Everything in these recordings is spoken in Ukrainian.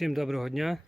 Всім доброго дня.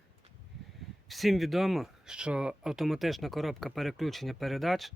Всім відомо, що автоматична коробка переключення передач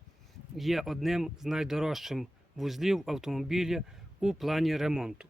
є одним з найдорожчих вузлів автомобілі у плані ремонту.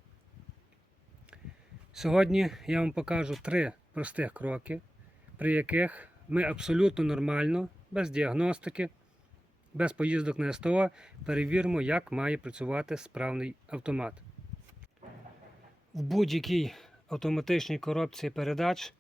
Сьогодні я вам покажу три простих кроки, при яких ми абсолютно нормально, без діагностики, без поїздок на СТО перевіримо, як має працювати справний автомат. В будь-якій автоматичній коробці передач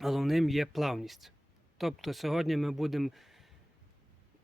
головним є плавність. Тобто сьогодні ми будемо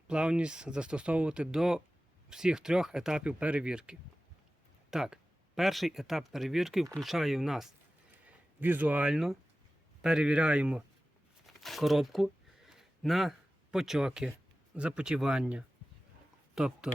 плавність застосовувати до всіх трьох етапів перевірки. Так, перший етап перевірки включає в нас візуально, перевіряємо коробку на потьоки, запотівання. Тобто,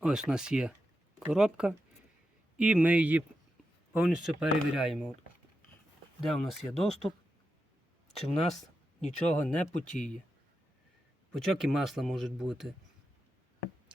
ось у нас є коробка, і ми її повністю перевіряємо, де у нас є доступ, чи в нас нічого не потіє. Почоки масла можуть бути.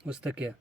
Ось таке.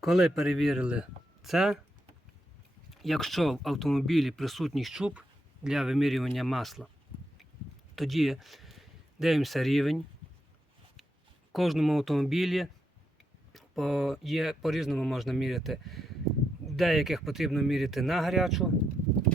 Коли перевірили це, якщо в автомобілі присутній щуп для вимірювання масла, тоді дивимося рівень. В кожному автомобілі по, є, по-різному можна міряти. Деяких потрібно міряти на гарячу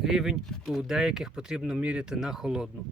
рівень, у деяких потрібно міряти на холодну.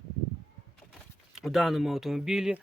У даному автомобілі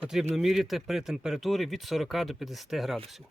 потрібно міряти при температурі від 40 до 50 градусів.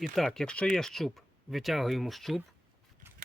І так, якщо є щуп, витягуємо щуп,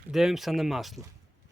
дивимося на масло.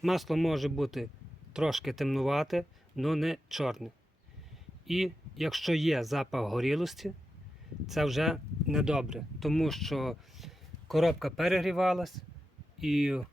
Масло може бути трошки темнувате, але не чорне. І якщо є запах горілості, це вже недобре, тому що коробка перегрівалась і в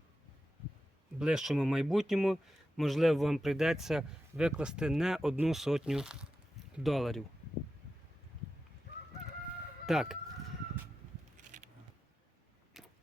ближчому майбутньому, можливо, вам прийдеться викласти не одну сотню доларів. Так.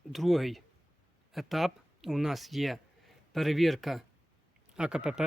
Другий етап у нас є перевірка АКПП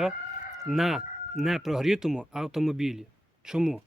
на непрогрітому автомобілі. Чому?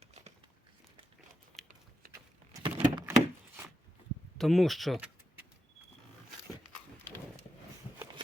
Тому що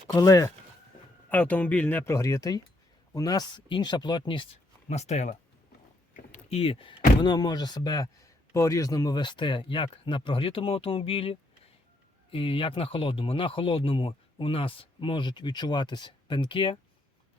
коли автомобіль не прогрітий, у нас інша плотність мастила. І воно може себе по-різному вести як на прогрітому автомобілі, і як на холодному. На холодному у нас можуть відчуватись пенки,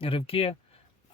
ривки,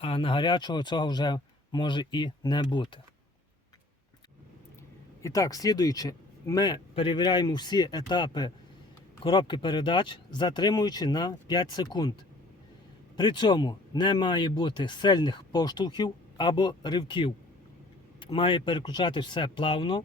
а на гарячого цього вже може і не бути. І так, слідуючи, ми перевіряємо всі етапи коробки передач, затримуючи на 5 секунд. При цьому не має бути сильних поштовхів або ривків. Має переключати все плавно.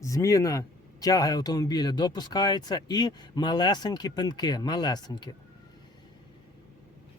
Зміна тяги автомобіля допускається і малесенькі пинки. Малесенькі.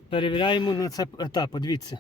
Перевіряємо на це етап. Подивіться.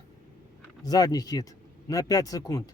Задній хід на 5 секунд.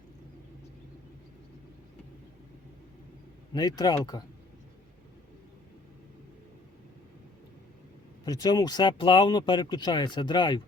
Нейтралка. При цьому все плавно переключається. Драйв.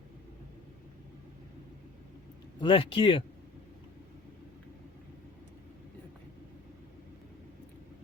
Легкі.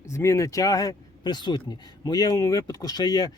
Зміни тяги присутні. В моєму випадку ще є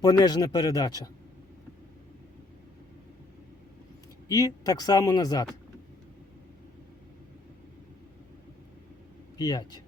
понижена передача. І так само назад. 5.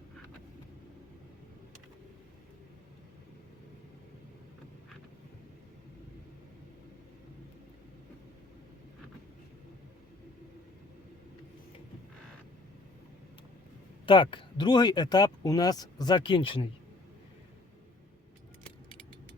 Так, другий етап у нас закінчений.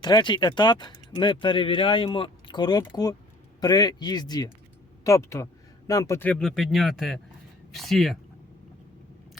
Третій етап ми перевіряємо коробку при їзді. Тобто нам потрібно підняти всі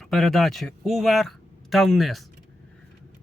передачі уверх та вниз.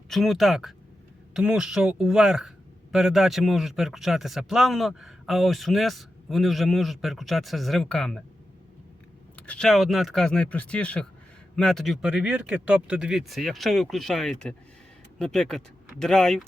Чому так? Тому що уверх передачі можуть переключатися плавно, а ось вниз вони вже можуть переключатися з ривками. Ще одна така з найпростіших методів перевірки. Тобто, дивіться, якщо ви включаєте, наприклад, драйв,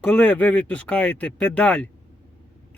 коли ви відпускаєте педаль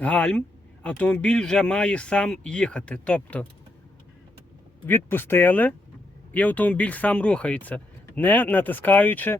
гальм, автомобіль вже має сам їхати. Тобто відпустили і автомобіль сам рухається, не натискаючи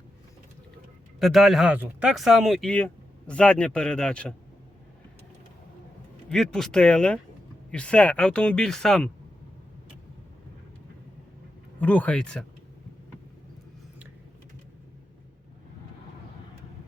педаль газу. Так само і задня передача. Відпустили. І все, автомобіль сам рухається.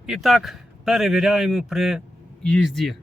І так перевіряємо при їзді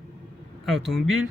автомобіль.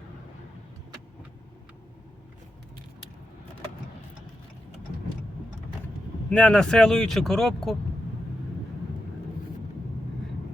Не насилуючи коробку.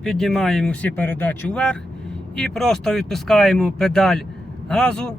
Піднімаємо всі передачі вверх і просто відпускаємо педаль газу,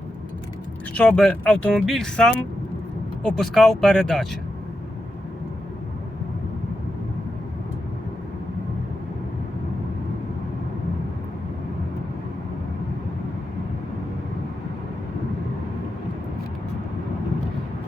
щоб автомобіль сам опускав передачі.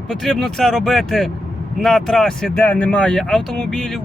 Потрібно це робити на трасі, де немає автомобілів,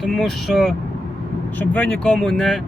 тому що щоб ви нікому не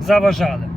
заважали.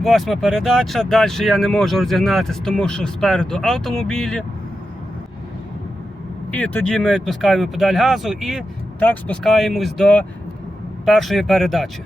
Восьма передача. Далі я не можу розігнатися, тому що спереду автомобілі. І тоді ми відпускаємо педаль газу і так спускаємось до першої передачі.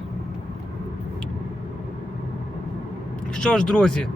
Що ж, друзі,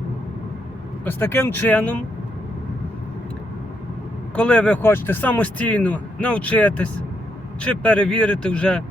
ось таким чином, коли ви хочете самостійно навчитись чи перевірити вже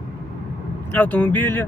автомобілі,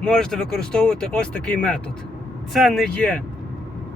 можете використовувати ось такий метод. Це не є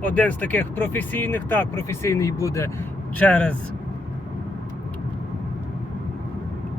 один з таких професійних, так, професійний буде через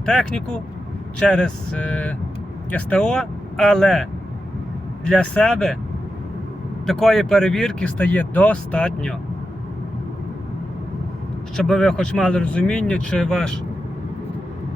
техніку, через е, СТО, але для себе такої перевірки стає достатньо. Щоб ви хоч мали розуміння, чи ваш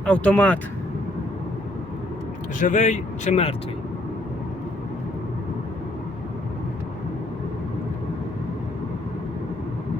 автомат живий чи мертвий.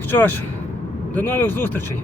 Що ж, до нових зустрічей!